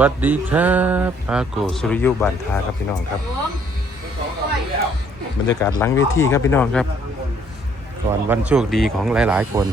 วัสดีครับอาโกสุริยุบันทาครับพี่น้องครับ บรรยากาศหลังเวทีครับพี่น้องครับ ก่อนวันโชคดีของหลาย ๆ คน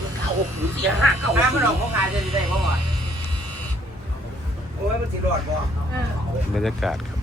น้ำมันออกของงายมันบรรยากาศครับ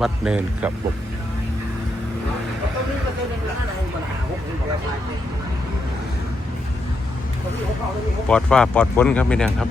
วัดเนินกับบกปอดปลอดฟ้าปลอดฝนครับพี่น้องครับ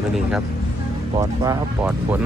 ไม่นี่ครับ ปลอดฟ้าปลอดฝน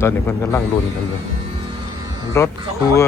ตอนนี้เพิ่นกำลังลุ้นกันเลยรถครัว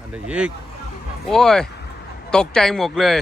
อันนี้อีก โอ้ย ตกใจหมดเลย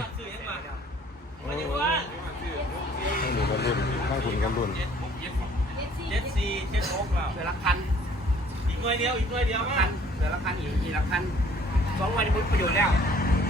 นี่กันรุ่นข้างคุณกันรุ่น เจ็ดสี่ เจ็ดหกแล้วเดือนละพันอีกหน่วยเดียวอีกหน่วยเดียวพัมานเดือนละพันอีกอีกละพันสองวันนี้มันประโยชน์แล้ว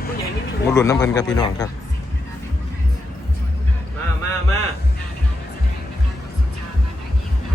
ผู้ใหญ่นี่หมูรุ่นน้ำเพิ่นครับพี่น้องครับ มามามา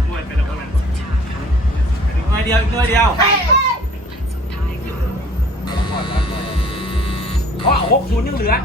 หน่วยเป็นอะไรอีกหน่วยเดียวอีกหน่วยเดียวเพราะหกศูนย์ยังเหลือ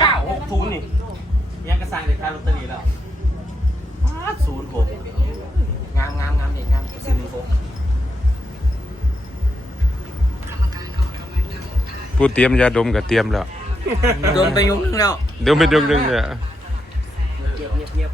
เก้าหกศูนย์นี่ยังกระซังเด็กค้าลอตเตอรี่แล้ว ศูนย์หกงามงามงามเด็กงามสี่หนึ่งหกผู้เตรียมยาดมกับเตรียมแล้วโดนไปยุงนึงแล้วเดี๋ยวไปดมดึงเนี่ยเงียบเงียบเงียบ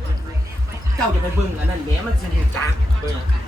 เจ้าจะไปเบิ่งอันนั้นแหมมันสิหูจัก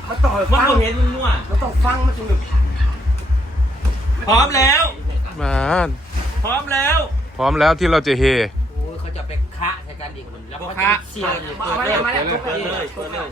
มันต้องมันฟังก็เห็นมึงมั่วมันต้องฟังมันสิแบบพร้อมแล้วมาพร้อมแล้ว พร้อมแล้วที่เราจะเฮโอ้ยเขา จะไปคะใช้กันอีกคนแล้วบเขาอกจะคะเสียงเปิดเลยมาแล้วเปิดเลยเปิดเลย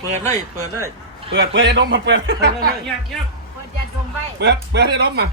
เปิดเลยเปิดเลยเปิดเปิดไอ้นมมาเปิดเปิดเลยเงียบเงียบเปิดยาดมไว้เปิดเปิดไอ้นมมา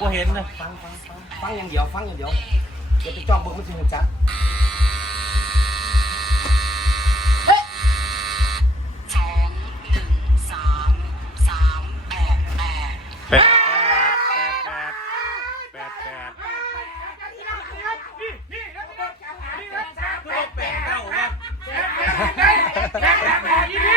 บ่เห็นนะฟังฟังฟังฟังอย่างเดียวฟังอย่างเดียวเดี๋ยวไปจ้องเบิ่งมันสิหูจักสองหนึ่งสามสามแปด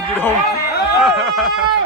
โอ้ย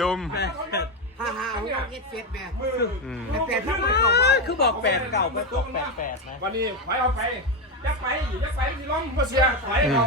ดม ดม ฮ่าฮ่าหัวเฮ็ดเฟซแม่อืมแต่แปดพันมันก็ว่าคือบอกแปดเก้าไปบอกแปดแปดนะวันนี้ถอยออกไปยักไปยักไปที่ล้มมาเสียถอยเอา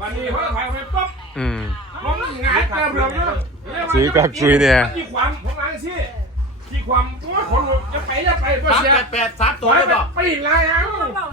วันนี้เขาถอยออกไปปุ๊บอืม ล้มหงายเกลือเบื่อเยอะซื้อกับซื้อเนี่ย ที่ความของร้านสิที่ความตัวคนยักไปยักไปมาสามเสียแปดแปดสามถตัวอยเลยไปบอกไปอีกไรอะเบา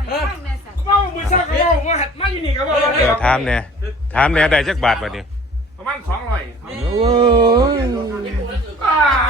ให้ฟังแม่สัตว์เบ้ามือซักกระโบ้มาหัดมาอยู่นี่กระโบ้เดี๋ยวถามเนี่ยถามเนี่ยได้จักบาทบัดนี้ประมาณสองร้อยโอ้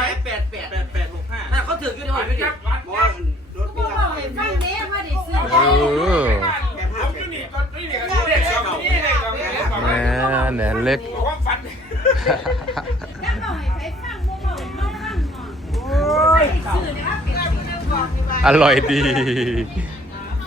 ยแปดแปดแปดแปดหกห้าน่าเขาถืออยู่ในหัวพี่ดิกูเบาให้ฟังเด้มาได้ซื้อเออเอาอยู่นี่ตอนนี้นี่ก็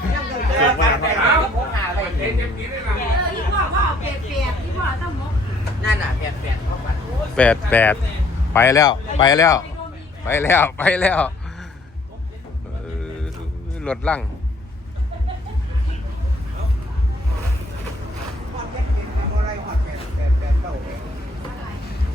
เรียกสองเลยก็แหม่แหนเล็กควาเบาให้ไปฟังบ่เบาให้มาฟังเนาะโอ้ยซื้อเนี่ยเป็นสิ่งที่บอกนี่ว่าเอาเต็มที่เลยนะเออที่พ่อว่าเอาเปียกๆที่พ่อต้องมกนั่นน่ะแปดแปดเขาปัดแปดแปดไปแล้ว ไปแล้ว ไปแล้วไปแล้วเออรถลั่ง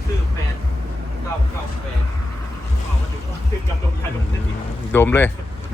ซื้อแปดเก้าเก้าแปดเอามาถึงถึงกับลมยาดมเต็มที่ดมเลย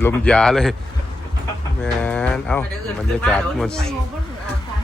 ลมยาเลย แมนเอ้าบรรยากาศมัน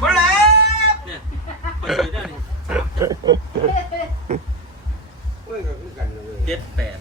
มาแล้วเนี่ยไปซื้อได้นี่เจ็ดแปด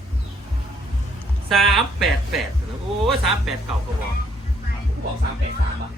สามแปดแปดโอ้ยสามแปดเก่าก็บอกบอกสามแปดสามอะ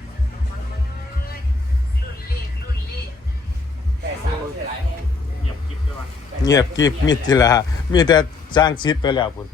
เงียบกิ๊บด้วยวะเงียบกริบมิดทีละมีแต่สร้างซิดไปแล้วคุณ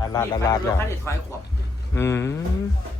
อาลาดอาลาดแล้วท่านถอยขวบอืมมั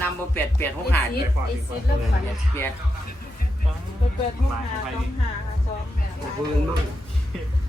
นนำมาเปลี่ยนเปลี่ยนห้องหาไอ้เปซิดไอ้ซิดแล้วฝันลี่ยนเปิดห้องหาต้องหาสองแม่ปืนมึง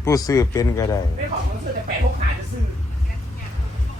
ผู้ซื้อเป็นก็ได้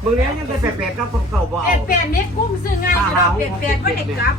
มึงเนี้ยยังเป็นแปดแปดก็คนเก่าบ่เอ็ดแปดเน็ตกุ้มซื้อง่ายอยู่ดอกเปลี่ยนแปดว่าเด็กกลับ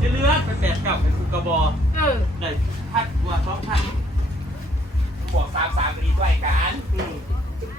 จะเลือกเป็นแปดเก่าเป็นคูกระบอกเออได้พัดกว่าสองพันบวกสามสามดีด้วยกัน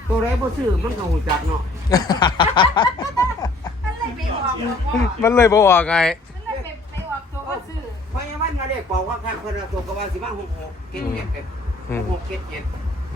ตัวไรบ่ซื้อมันก็หูจักเนาะ มันเลยไปออกตัวพ่อมันเลยบอกว่าไง มันเลยไปไปออกตัวก็ซื้อเพราะยังมันมาเรียกบอกว่าข้างเพิ่นว่าตัวก็ว่าสิมาหกหกเจ็ดเจ็ดเป็ดหกหกเจ็ดเจ็ด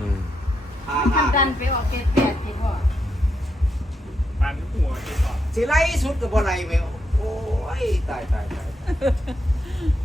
อืมอ่ามันดันไปออกเกตแปดที่พ่อปานหัวเจ็บต่อสิไล่สุดก็บ่ไล่แมวโอ้ยตายตายตาย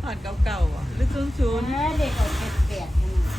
ผ่านเก่าๆอะหรือศูนย์ศูนย์แม่เด็กออกเกตแปดนั่นน่ะ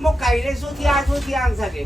หมกไก่ได้สู้เที่ยสู้เที่ยงซะดิ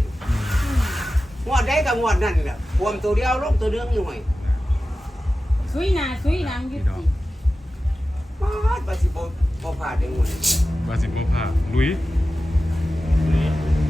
งวดได้กับงวดนั่นแหละพวมตัวเดียวลงตัวเดืองหน่วยซุยหนาซุยหลังอยุติปาดว่าสิบ่บ่พลาดได้งวดบาสิบโมพาลุย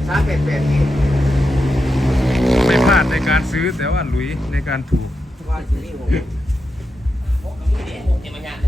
สามแปดแปดนี่ไม่พลาดในการซื้อแต่ว่าลุยในการถูกว่าสิมีหก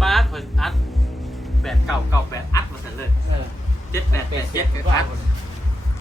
ป้าดเพิ่นอัดแปดเก้าเก้าแปดอัดมาเสร็จเลยเจ็ดแปดแปดเจ็ดอัด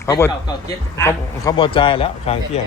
เขาบอกเก้าเก้าเจ็ดอัเขาดเขาบอใจายแล้วทางเที่ยง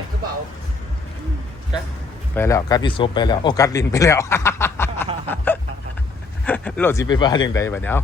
ไปแล้วกัดพี่ซบไปแล้ว โอ้กัดลินไปแล้วเราสิไปบ้านยังไงบัดเนี้ยเอา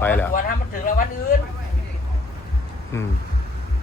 ไปแล้ว วันถ้ามันถึงแล้ววันอื่นอืม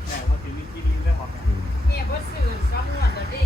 แหมว่าถือมีกินเรื่องของอืมเนี่ยบ่ซื้อสองงวดแล้วเด้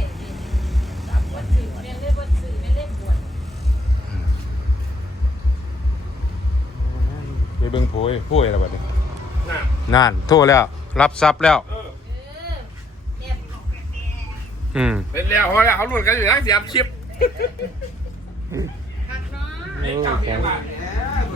บ่ซื้อแม่เลยบ่ซื้อแม่เลยปวดไปเบิ่งโพยโพยแล้วบัดนี้น่ะ นั่นโทรแล้ว รับทรัพย์แล้วเออเออเนี่ยอืมเป็นแล้วเขาแล้วเขาหลุดกันอยู่นะเสียบชิปคักเนาะโอ้ยแข็ง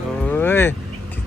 โอ้ย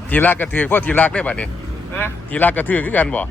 ทีรักกระถือพ่อทีรักได้บัดนี้นะทีรักกระถือคือกันบ่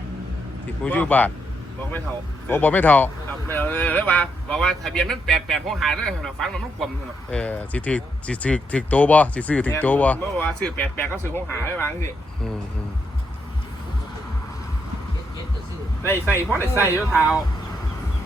ที่ผู้อยู่บ้านบอกไม่เท่าโอ้บ่ไม่เท่าครับไม่เอาเลยเลยว่าบอกว่าทะเบียนมันแปดแปดของหายแล้วนะฟันมันมันกลมเลยเออสิถือสิถือถือโตบ่สิซื้อถือโตบ่เมื่อว่าซื้อแปดแปดก็ซื้อของหายได้บางสิอืมอืม ได้ใส่เพราะได้ใส่ยศเท้า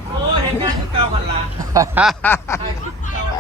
โอ้ยเห็นงานเก้ากันละ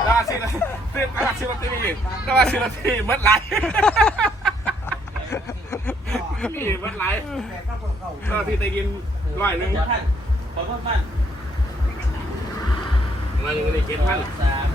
แล้วว่าซื้อซื้อแล้วว่าซื้อลอตเตอรี่แล้วว่าซื้อลอตเตอรี่เมื่อไรนี่เมื่อไรก็ที่ได้กินร้อยหนึ่งท่านขอโทษบ้านมันยังไม่ได้เก็บพันสาม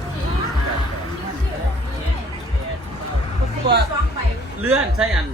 ตัวสองใบเลื่อนใช่อัน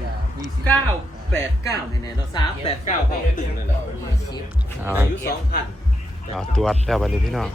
เก้า แปดเก้าเนี่ยเราสามแปดเก้าเขาตึงเลยเหรอเอาอายุสองพันเอาตรวจแล้วบัดนี้พี่น้อง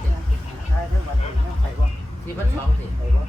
ที่พันสองสิไปบ่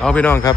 เอาพี่น้องครับ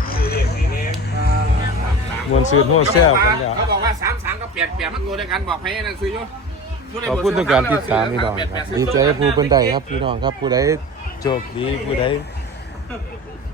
มวนซื้อหัวแซวกันแล้วเขาบอกว่าสามสามก็เปลี่ยนเปลี่ยนมันตัวเดียวกันบอกให้นั่นซื้ออยู่ขอบคุณทุกการติดตามพี่น้องครับดีใจผู้เป็นใดครับพี่น้องครับผู้ใดโชคดีผู้ใด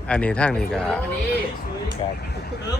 อันนี้ทางนี้ก็ก็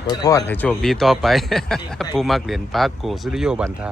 ไว้พรให้โชคดีต่อไป ผู้มักเหรียญปาร์กกูสุริโยบันทา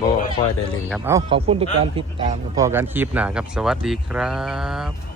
บ่ค่อยได้เล่นครับ เอ้า ขอบคุณทุกการติดตามพอกันคลิปหน้าครับ สวัสดีครับ